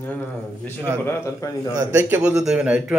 না না বেশি দেবো না তাহলে পানি দাও না, দেখকে বলতে দেবে না একটু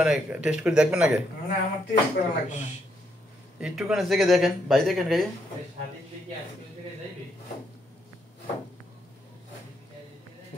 টেস্ট করে দেখবেন আগে না আমার টেস্ট করা লাগবে না একটুখানি থেকে দেখেন ভাই দেখেন গাইয়ে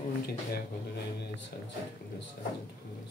উল্টে দেয়া করে সানসেট করে সানসেট করে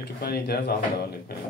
একটু পানি দেওয়া জাল দেওয়া অনেক পানি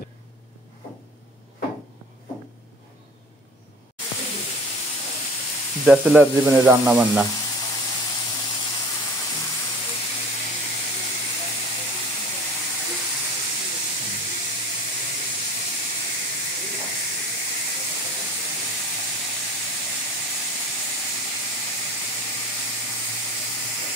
ব্যাচেলার জীবনে রান্না বান্না